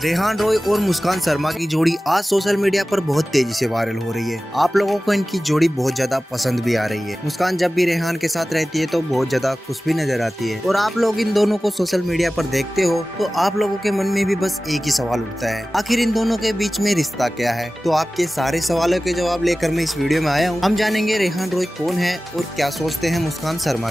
रेहान रॉय और मुस्कान शर्मा की जोड़ी आज सोशल मीडिया पर बहुत तेज़ी से वायरल हो रही है। आप लोगों को इनकी जोड़ी बहुत ज़्यादा पसंद भी आ रही है। मुस्कान जब भी रेहान के साथ रहती है तो बहुत ज़्यादा खुश भी नज़र आती है। और आप लोग इन दोनों को सोशल मीडिया पर देखते हो तो आप लोगों के मन में भी बस एक ही सवाल उठता है, आखिर इन दोनों के बीच में रिश्ता क्या है? तो आपके सारे सवालों के जवाब लेकर मैं इस वीडियो में आया हूँ। हम जानेंगे रेहान रॉय कौन है और क्या सोचते हैं मुस्कान शर्मा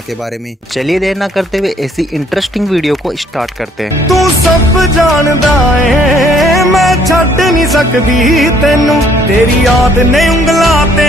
के बारे में। चलिए देर न करते हुए ऐसी इंटरेस्टिंग वीडियो को स्टार्ट करते हैं। तू सब जानदा है ਛੱਡ ਨਹੀਂ ਸਕਦੀ ਤੈਨੂੰ। ਤੇਰੀ ਯਾਦ ਨੇ ਉਂਗਲਾਂ ਤੇ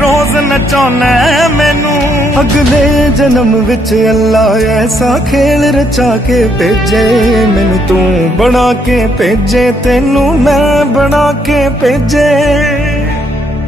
ਰੋਜ਼ ਨਚਾਉਣਾ ਮੈਨੂੰ। ਅਗਲੇ ਜਨਮ ਵਿੱਚ ਅੱਲਾ ਐਸਾ ਖੇਲ ਰਚਾ ਕੇ ਭੇਜੇ। ਮੈਨੂੰ ਤੂੰ ਬਣਾ ਕੇ ਭੇਜੇ, ਤੈਨੂੰ ਮੈਂ ਬਣਾ ਕੇ ਭੇਜੇ।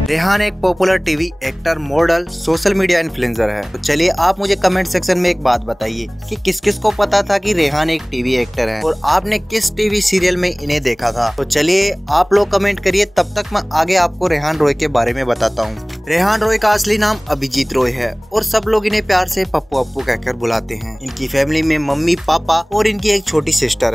रेहान एक popular TV actor model social media influencer है। तो चलिए आप मुझे कमेंट सेक्शन में एक बात बताइए कि किस किस को पता था कि रेहान एक टीवी एक्टर है और आपने किस टीवी सीरियल में इन्हें देखा था? तो चलिए आप लोग कमेंट करिए, तब तक मैं आगे आपको रेहान रॉय के बारे में बताता हूँ। रेहान रॉय का असली नाम अभिजीत रॉय है और सब लोग इन्हें प्यार से पप्पू अप्पू कहकर बुलाते हैं। इनकी फैमिली में मम्मी, पापा और इनकी एक छोटी सिस्टर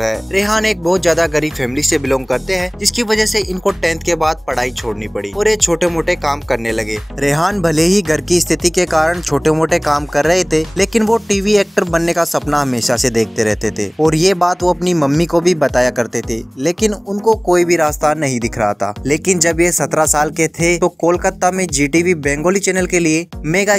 है। रेहान एक बहुत ज़्यादा गरीब फैमिली से बिलोंग करते हैं, जिसकी वजह से इनको टेंथ के बाद पढ़ाई छोड़नी पड़ी और ये छोटे मोटे काम करने लगे। रेहान भले ही घर की स्थिति के कारण छोटे मोटे काम कर रहे थे, लेकिन वो टीवी एक्टर बनने का सपना हमेशा से देखते रहते थे और ये बात वो अपनी मम्मी को भी बताया करते थे, लेकिन उनको कोई भी रास्ता नहीं दिख रहा था। लेकिन जब ये सत्रह साल के थे तो कोलकाता में जीटी बेंगोली चैनल के लिए मेगा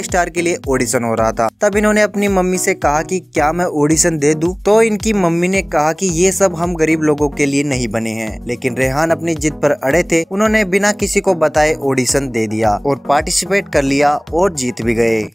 स्टार के लिए ऑडिशन हो रहा था। तब इन्होंने अपनी मम्मी से कहा कि, क्या मैं ऑडिशन दे दूँ? तो इनकी मम्मी ने कहा कि, ये सब हम गरीब लोगों के लिए नहीं बने हैं। लेकिन रेहान अपनी जिद पर अड़े थे। उन्होंने बिना किसी को बताए ऑडिशन दे दिया और पार्टिसिपेट कर लिया और जीत भी गए।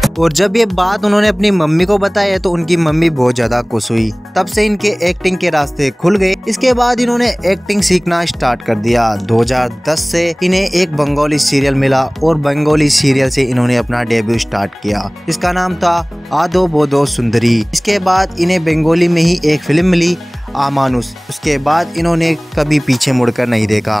और जब ये बात उन्होंने अपनी मम्मी को बताया तो उनकी मम्मी बहुत ज़्यादा खुश हुई। तब से इनके एक्टिंग के रास्ते खुल गए। इसके बाद इन्होंने एक्टिंग सीखना स्टार्ट कर दिया। 2010 से इन्हें एक बंगाली सीरियल मिला और बंगाली सीरियल से इन्होंने अपना डेब्यू स्टार्ट किया इसका नाम था आदो बोदो सुंदरी। इसके बाद इन्हें बंगाली में ही एक फ़िल्म मिली आमानुस उसके बाद इन्होंने कभी पीछे मुड़कर नहीं देखा।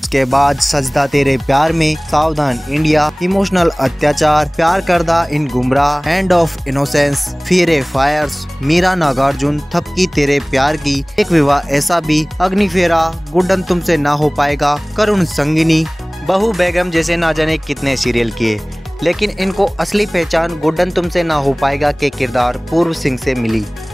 उसके बाद सजदा तेरे प्यार में सावधान, इंडिया, इमोशनल अत्याचार, प्यार करदा इन गुमराह एंड ऑफ़ इनोसेंस फिर फायर्स मीरा नागार्जुन, थपकी तेरे प्यार की, एक विवाह ऐसा भी, अग्निफेरा गुड्डन तुमसे ना हो पाएगा, करुण संगिनी, बहु बेगम जैसे ना जाने कितने सीरियल किए। लेकिन इनको असली पहचान गुड्डन तुमसे ना हो पाएगा के किरदार पूर्व सिंह से मिली।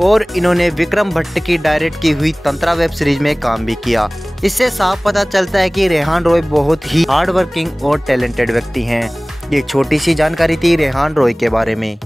और इन्होंने विक्रम भट्ट की डायरेक्ट की हुई तंत्रा वेब सीरीज़ में काम भी किया। इससे साफ़ पता चलता है कि रेहान रॉय बहुत ही हार्ड वर्किंग और टैलेंटेड व्यक्ति हैं। ये छोटी सी जानकारी थी रेहान रॉय के बारे में।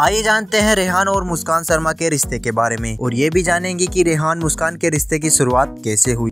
आइए जानते हैं रेहान और मुस्कान शर्मा के रिश्ते के बारे में, और ये भी जानेंगे कि रेहान मुस्कान के रिश्ते की शुरुआत कैसे हुई।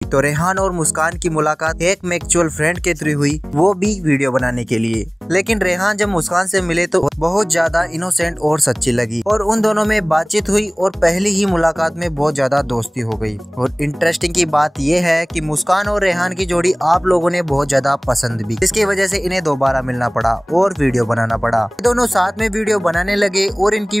तो रेहान और मुस्कान की मुलाकात एक मैक्चुअल फ्रेंड के थ्रू हुई, वो भी वीडियो बनाने के लिए। लेकिन रेहान जब मुस्कान से मिले तो बहुत ज़्यादा इनोसेंट और सच्ची लगी। और उन दोनों में बातचीत हुई और पहली ही मुलाकात में बहुत ज़्यादा दोस्ती हो गई। और इंटरेस्टिंग की बात यह है कि मुस्कान और रेहान की जोड़ी आप लोगों ने बहुत ज़्यादा पसंद भी। इसकी वजह से इन्हें दोबारा मिलना पड़ा और वीडियो बनाना पड़ा। दोनों साथ में वीडियो बनाने लगे और इनकी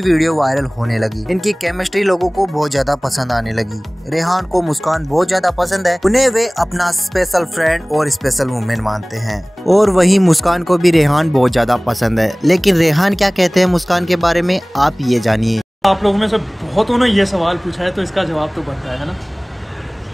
वीडियो वायरल होने लगी। इनकी केमिस्ट्री लोगों को बहुत ज़्यादा पसंद आने लगी। रेहान को मुस्कान बहुत ज़्यादा पसंद है। उन्हें वे अपना स्पेशल फ्रेंड और स्पेशल वुमेन मानते हैं। और वही मुस्कान को भी रेहान बहुत ज़्यादा पसंद है। लेकिन रेहान क्या कहते हैं मुस्कान के बारे में आप ये जानिए। आप लोगों में से बहुतों ने ये सवाल पूछा है तो इसका जवाब तो बनता है ना?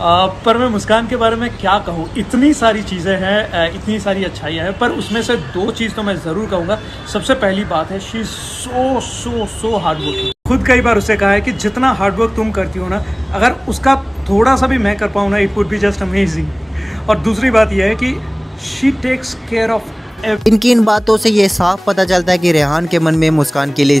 आ, पर मैं मुस्कान के बारे में क्या कहूँ? इतनी सारी चीज़ें हैं इतनी सारी अच्छाइयाँ हैं पर उसमें से दो चीज़ तो मैं ज़रूर कहूँगा। सबसे पहली बात है she so so so hard working खुद कई बार उससे कहा है कि जितना हार्ड वर्क तुम करती हो ना अगर उसका थोड़ा सा भी मैं कर पाऊँ ना it would be just amazing और दूसरी बात यह है कि शी टेक्स केयर ऑफ़ इनकी इन बातों से ये साफ़ पता चलता है कि रेहान के मन में मुस्कान के लिए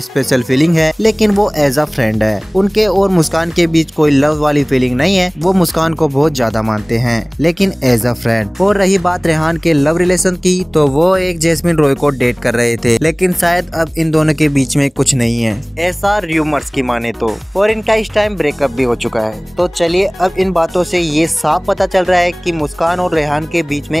स्पेशल फीलिंग है, लेकिन वो एज अ फ्रेंड है। उनके और मुस्कान के बीच कोई लव वाली फीलिंग नहीं है, वो मुस्कान को बहुत ज़्यादा मानते हैं, लेकिन एज अ फ्रेंड और रही बात रेहान के लव रिलेशन की तो वो एक जेसमिन रॉय को डेट कर रहे थे, लेकिन शायद अब इन दोनों के बीच में कुछ नहीं है। ऐसा र्यूमर्स की माने तो। और इनका इस टाइम ब्रेकअप भी हो चुका है। तो चलिए, अब इन बातों से ये साफ़ पता चल रहा है कि मुस्कान और रेहान के बीच में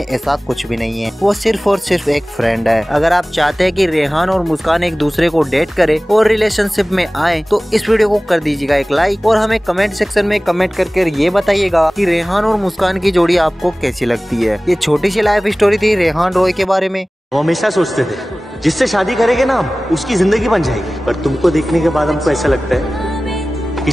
ऐसा कुछ भी नहीं है। वो सिर्फ़ और सिर्फ़ एक फ्रेंड है। अगर आप चाहते हैं कि रेहान और मुस्कान एक दूसरे को डेट करे और रिलेशनशिप में आए तो इस वीडियो को कर दीजिएगा एक लाइक और हमें कमेंट सेक्शन में कमेंट करके ये बताइएगा कि रेहान और मुस्कान की जोड़ी आपको कैसी लगती है। ये छोटी सी लाइफ स्टोरी थी रेहान रॉय के बारे में। हमेशा सोचते थे, जिससे शादी करेंगे ना उसकी ज़िंदगी बन जाएगी। पर तुमको देखने के बाद हमको ऐसा लगता है कि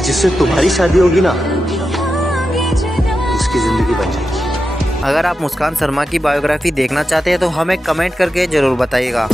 जिससे तुम्हारी शादी होगी ना, उसकी ज़िंदगी बन जाएगी। अगर आप मुस्कान शर्मा की बायोग्राफी देखना चाहते हैं तो हमें कमेंट करके ज़रूर बताइएगा।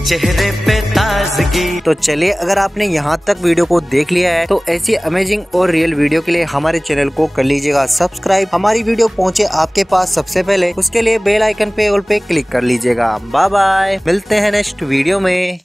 चेहरे पे ताजगी। तो चलिए अगर आपने यहाँ तक वीडियो को देख लिया है तो ऐसी अमेजिंग और रियल वीडियो के लिए हमारे चैनल को कर लीजिएगा सब्सक्राइब हमारी वीडियो पहुँचे आपके पास सबसे पहले उसके लिए बेल आइकन पे ऑल पे क्लिक कर लीजिएगा। बाय बाय मिलते हैं नेक्स्ट वीडियो में।